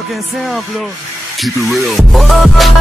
exemplo. Keep it real. Oh, oh, oh.